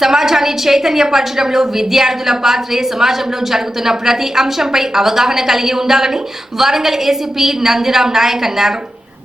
సమాజాన్ని చైతన్యపరచడంలో విద్యార్థుల పాత్రే సమాజంలో జరుగుతున్న ప్రతి అంశంపై అవగాహన కలిగి ఉండాలని వరంగల్ ఏసీపీ నందిరాం నాయక్ అన్నారు.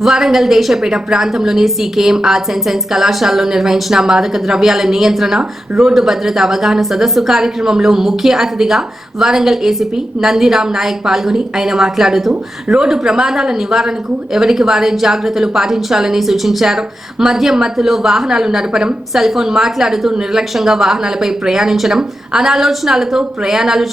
వరంగల్ దేశపేట ప్రాంతంలోని సీకేఎం ఆర్ట్స్ అండ్ సైన్స్ కళాశాలలో నిర్వహించిన మాదక ద్రవ్యాల నియంత్రణ రోడ్డు భద్రత అవగాహన సదస్సు కార్యక్రమంలో ముఖ్య అతిథిగా వరంగల్ ఏసీపీ నందిరామ్ నాయక్ పాల్గొని ఆయన మాట్లాడుతూ రోడ్డు ప్రమాదాల నివారణకు ఎవరికి వారే జాగ్రత్తలు పాటించాలని సూచించారు. మద్యం మత్తులో వాహనాలు నడపడం సెల్ ఫోన్ మాట్లాడుతూ నిర్లక్ష్యంగా వాహనాలపై ప్రయాణించడం అనాలోచనలతో ప్రయాణాలు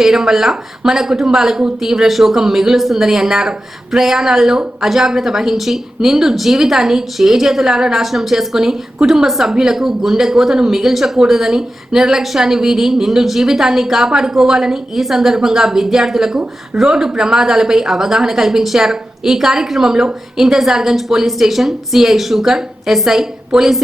చేయడం వల్ల మన కుటుంబాలకు తీవ్ర శోకం మిగులుస్తుందని అన్నారు. ప్రయాణాల్లో అజాగ్రత్త వహించి నిండు జీవితాన్ని చేజేతులారా నాశనం చేసుకుని కుటుంబ సభ్యులకు గుండె కోతను మిగిల్చకూడదని నిర్లక్ష్యాన్ని వీడి నిండు జీవితాన్ని కాపాడుకోవాలని ఈ సందర్భంగా విద్యార్థులకు రోడ్డు ప్రమాదాలపై అవగాహన కల్పించారు. ఈ కార్యక్రమంలో Intezargunj police station CI Shukar SI police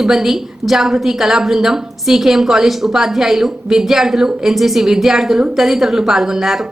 సిబ్బంది జాగృతి కళా బృందం సీకేఎం కాలేజ్ ఉపాధ్యాయులు విద్యార్థులు ఎన్సీసీ విద్యార్థులు తదితరులు పాల్గొన్నారు.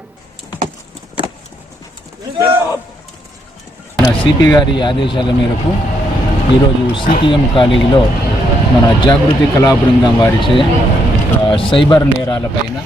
మన సిపి గారి ఆదేశాల మేరకు ఈరోజు సిపిఎం కాలేజీలో మన జాగృతి కళా బృందం వారిచే సైబర్ నేరాలపైన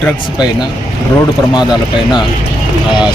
డ్రగ్స్ పైన రోడ్డు ప్రమాదాలపైన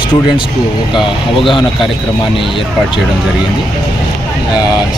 స్టూడెంట్స్కు ఒక అవగాహన కార్యక్రమాన్ని ఏర్పాటు చేయడం జరిగింది.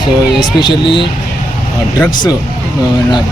సో ఎస్పెషల్లీ డ్రగ్స్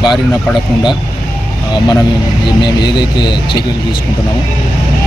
బారిన పడకుండా మనం మేము ఏదైతే చర్యలు తీసుకుంటున్నామో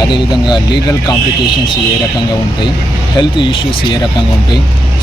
అదేవిధంగా లీగల్ కాంప్లికేషన్స్ ఏ రకంగా ఉంటాయి హెల్త్ ఇష్యూస్ ఏ రకంగా ఉంటాయి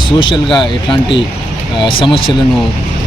సోషల్గా ఎట్లాంటి సమస్యలను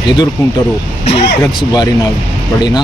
ఎదుర్కొంటారు ఈ డ్రగ్స్ బారిన పడినా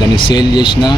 దాన్ని సేల్ చేసినా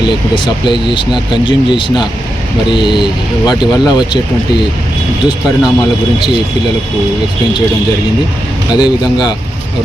లేకుంటే సప్లై చేసినా కన్జ్యూమ్ చేసినా మరి వాటి వల్ల వచ్చేటువంటి దుష్పరిణామాల గురించి పిల్లలకు ఎక్స్ప్లెయిన్ చేయడం జరిగింది. అదేవిధంగా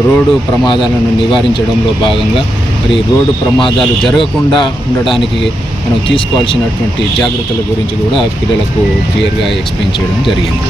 రోడ్డు ప్రమాదాలను నివారించడంలో భాగంగా మరి రోడ్డు ప్రమాదాలు జరగకుండా ఉండడానికి మనం తీసుకోవాల్సినటువంటి జాగ్రత్తల గురించి కూడా పిల్లలకు క్లియర్గా ఎక్స్ప్లెయిన్ చేయడం జరిగింది.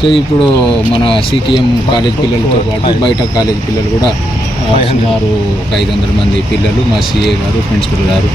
సో ఇప్పుడు మన సిటిఎం కాలేజ్ పిల్లలతో పాటు బయట కాలేజ్ పిల్లలు కూడా సుమారు ఒక ఐదు వందల మంది పిల్లలు మా సిఏ గారు ప్రిన్సిపల్ గారు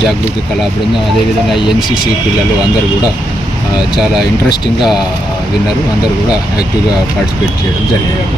జాగృతి కళా బృందం అదేవిధంగా ఎన్సిసి పిల్లలు అందరూ కూడా చాలా ఇంట్రెస్టింగ్గా విన్నారు. అందరూ కూడా యాక్టివ్గా పార్టిసిపేట్ చేయడం జరిగింది.